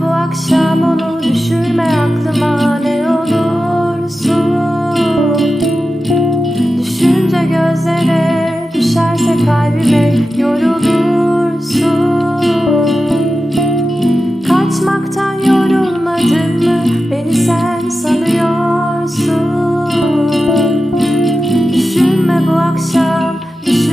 bu akşam onu düşün.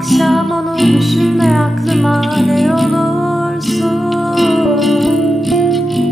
Akşam onu düşünme aklıma ne olursun?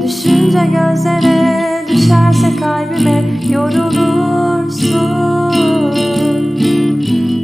Düşünce gözlere düşerse kalbime yorulursun.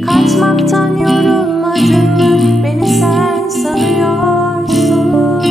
Kaçmaktan yorulmadın mı beni sen sanıyorsun.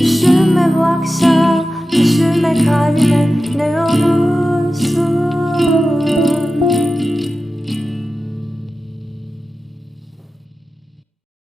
Düşünme bu akşam düşünme kalbime ne olur